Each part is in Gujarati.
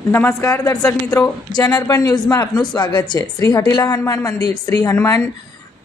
નમસ્કાર દર્શક મિત્રો જનાર્પણ ન્યૂઝમાં આપનું સ્વાગત છે. શ્રી હઠીલા હનુમાન મંદિર, શ્રી હનુમાન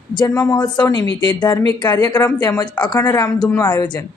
જન્મ મહોત્સવ નિમિત્તે ધાર્મિક કાર્યક્રમ તેમજ અખંડ રામધૂનનું આયોજન.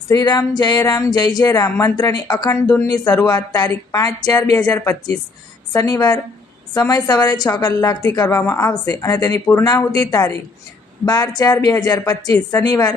શ્રી રામ, જય રામ, જય જય રામ મંત્રની અખંડ ધૂનની શરૂઆત તારીખ પાંચ ચાર બે હજાર પચીસ શનિવાર સમય સવારે છ કલાકથી કરવામાં આવશે અને તેની પૂર્ણાહુતિ તારીખ બાર ચાર બે હજાર પચીસ શનિવાર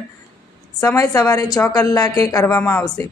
સમય સવારે છ કલાકે કરવામાં આવશે.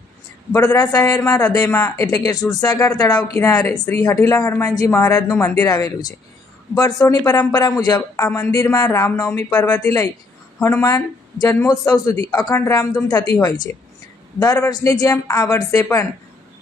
વડોદરા શહેરમાં હૃદયમાં, એટલે કે સુરસાગર તળાવ કિનારે શ્રી હઠીલા હનુમાનજી મહારાજનું મંદિર આવેલું છે. વર્ષોની પરંપરા મુજબ આ મંદિરમાં રામનવમી પર્વથી લઈ હનુમાન જન્મોત્સવ સુધી અખંડ રામધૂમ થતી હોય છે. દર વર્ષની જેમ આ વર્ષે પણ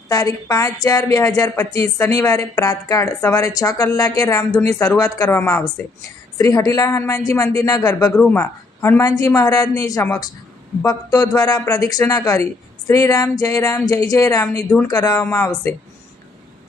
તારીખ પાંચ ચાર બે હજાર પચીસ શનિવારે પ્રાતકાળ સવારે છ કલાકે રામધૂનની શરૂઆત કરવામાં આવશે. શ્રી હઠીલા હનુમાનજી મંદિરના ગર્ભગૃહમાં હનુમાનજી મહારાજની સમક્ષ ભક્તો દ્વારા પ્રદક્ષિણા કરી શ્રી રામ જય રામ જય જય રામની ધૂન કરાવવામાં આવશે.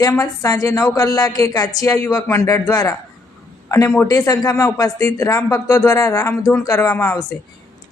તેમજ સાંજે નવ કલાકે કાછિયા યુવક મંડળ દ્વારા અને મોટી સંખ્યામાં ઉપસ્થિત રામ ભક્તો દ્વારા રામધૂન કરવામાં આવશે.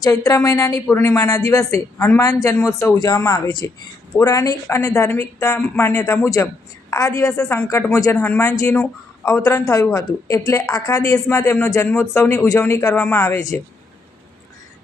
ચૈત્ર મહિનાની પૂર્ણિમાના દિવસે હનુમાન જન્મોત્સવ ઉજવવામાં આવે છે. પૌરાણિક અને ધાર્મિકતા માન્યતા મુજબ આ દિવસે સંકટ મોચન હનુમાનજીનું અવતરણ થયું હતું. એટલે આખા દેશમાં તેમનો જન્મોત્સવની ઉજવણી કરવામાં આવે છે.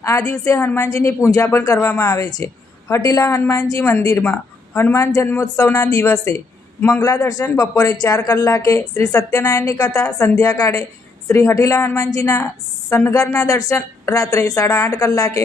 આ દિવસે હનુમાનજીની પૂજા પણ કરવામાં આવે છે. હટીલા હનુમાનજી મંદિરમાં હનુમાન જન્મોત્સવના દિવસે મંગલા દર્શન બપોરે ચાર કલાકે શ્રી સત્યનારાયણની કથા સંધ્યાકાળે શ્રી હટીલા હનુમાનજીના સનગરના દર્શન રાત્રે સાડા આઠ કલાકે.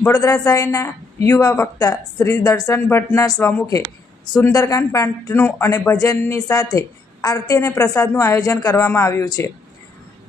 વડોદરા શહેરના યુવા વક્તા શ્રી દર્શન ભટ્ટના સ્વમુખે સુંદરકાંડ પાઠનું અને ભજનની સાથે આરતી અને પ્રસાદનું આયોજન કરવામાં આવ્યું છે.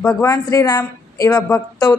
ભગવાન શ્રી રામ એવા ભક્તો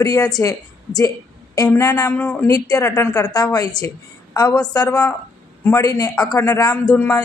પ્રિય છે, જે એમના નામનું નિત્ય રટણ કરતા હોય છે. આવો સર્વ મળીને અખંડ રામધૂનમાં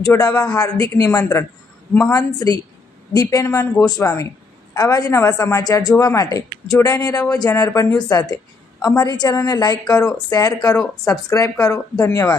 જોડાવા હાર્દિક નિમંત્રણ. મહંત શ્રી દીપેનવન ગોસ્વામી. આવા જ નવા સમાચાર જોવા માટે જોડાઈને રહો જનાર્પણ ન્યૂઝ સાથે. અમારી ચેનલને લાઇક કરો, શેર કરો સબસ્ક્રાઈબ કરો. ધન્યવાદ.